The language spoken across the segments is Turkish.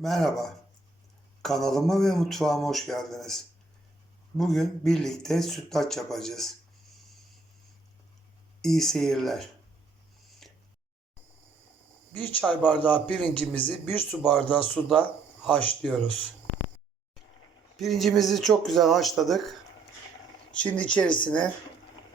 Merhaba, kanalıma ve mutfağıma hoş geldiniz. Bugün birlikte sütlaç yapacağız. İyi seyirler. Bir çay bardağı pirincimizi bir su bardağı suda haşlıyoruz. Pirincimizi çok güzel haşladık. Şimdi içerisine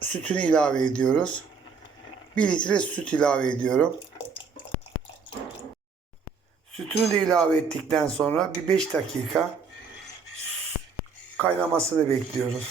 sütünü ilave ediyoruz. 1 litre süt ilave ediyorum. Sütünü de ilave ettikten sonra bir 5 dakika kaynamasını bekliyoruz.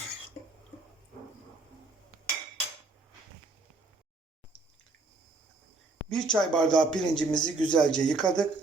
Bir çay bardağı pirincimizi güzelce yıkadık.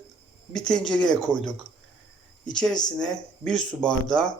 Bir tencereye koyduk. İçerisine bir su bardağı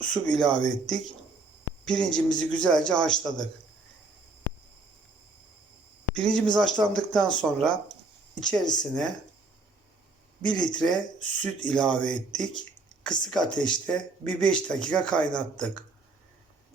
su ilave ettik. Pirincimizi güzelce haşladık. Pirincimiz haşlandıktan sonra içerisine 1 litre süt ilave ettik. Kısık ateşte bir 5 dakika kaynattık.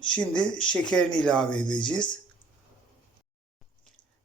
Şimdi şekerini ilave edeceğiz.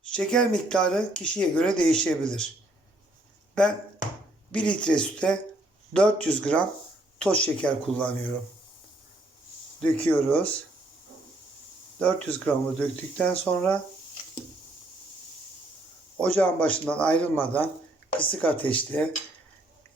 Şeker miktarı kişiye göre değişebilir. Ben 1 litre süte 400 gram toz şeker kullanıyorum. Döküyoruz. 400 gramı döktükten sonra Ocağın başından ayrılmadan kısık ateşte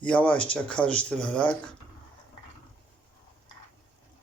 yavaşça karıştırarak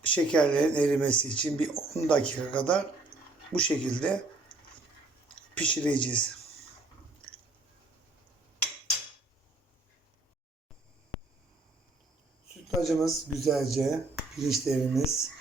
şekerlerin erimesi için bir 10 dakika kadar bu şekilde pişireceğiz. Sütlacımız güzelce pirinçlerimiz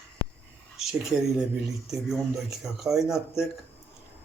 şekeriyle birlikte bir 10 dakika kaynattık.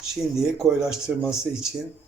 Şimdi koyulaştırması için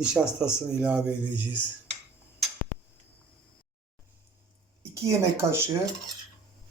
nişastasını ilave edeceğiz. 2 yemek kaşığı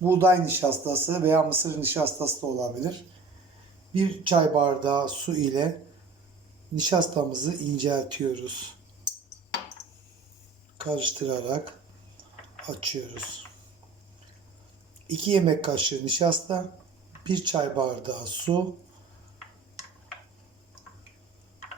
buğday nişastası veya mısır nişastası da olabilir. Bir çay bardağı su ile nişastamızı inceltiyoruz. Karıştırarak açıyoruz. 2 yemek kaşığı nişasta, bir çay bardağı su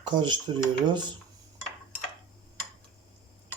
karıştırıyoruz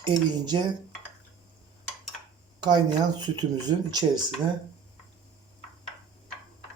eriyince kaynayan sütümüzün içerisine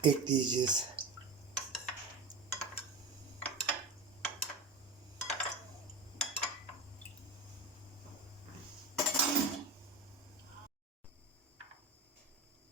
ekleyeceğiz.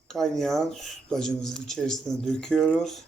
Kaynayan sütlacımızın içerisine döküyoruz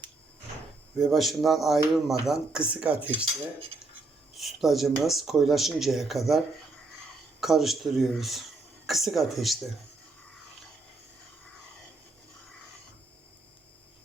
ve başından ayrılmadan kısık ateşte sütlacımız koyulaşıncaya kadar karıştırıyoruz. Kısık ateşte.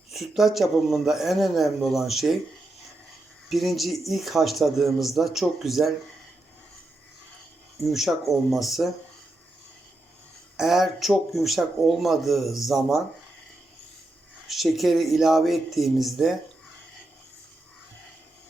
Sütlaç yapımında en önemli olan şey pirinci ilk haşladığımızda çok güzel yumuşak olması. Eğer çok yumuşak olmadığı zaman şekeri ilave ettiğimizde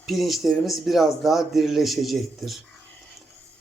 pirinçlerimiz biraz daha dirileşecektir.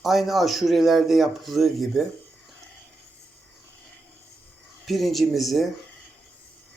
Aynı aşurelerde yapıldığı gibi pirincimizi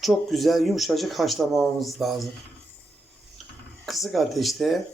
çok güzel yumuşacık haşlamamız lazım. Kısık ateşte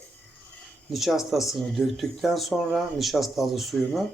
nişastasını döktükten sonra nişastalı suyunu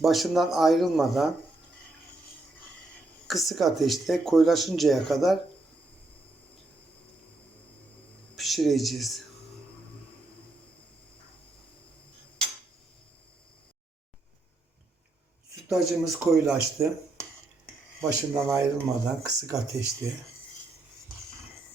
başından ayrılmadan kısık ateşte koyulaşıncaya kadar pişireceğiz. Sütlacımız koyulaştı. Başından ayrılmadan kısık ateşte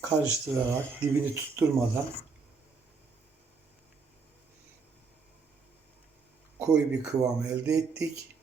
karıştırarak dibini tutturmadan koyu bir kıvam elde ettik.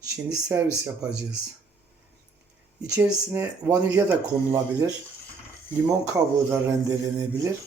Şimdi servis yapacağız. İçerisine vanilya da konulabilir. Limon kabuğu da rendelenebilir.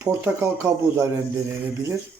Portakal kabuğu da rendelenebilir.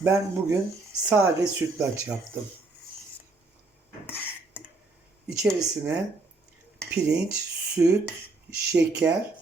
Ben bugün sade sütlaç yaptım. İçerisine pirinç, süt, şeker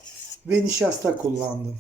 ve nişasta kullandım.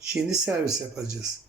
Şimdi servis yapacağız.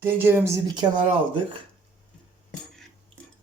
Tenceremizi bir kenara aldık.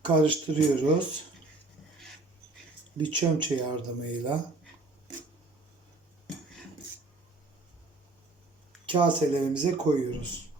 Karıştırıyoruz. Bir çömçe yardımıyla. Kaselerimize koyuyoruz.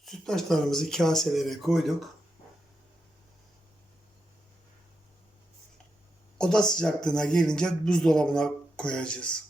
Sütlaçlarımızı kaselere koyduk. Oda sıcaklığına gelince buzdolabına koyacağız.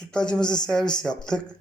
Sütlacımızı servis yaptık.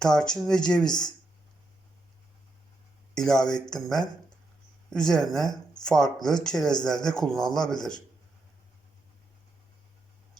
Tarçın ve ceviz ilave ettim ben. Üzerine farklı çerezler de kullanılabilir.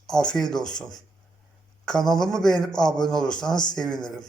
Afiyet olsun. Kanalımı beğenip abone olursanız sevinirim.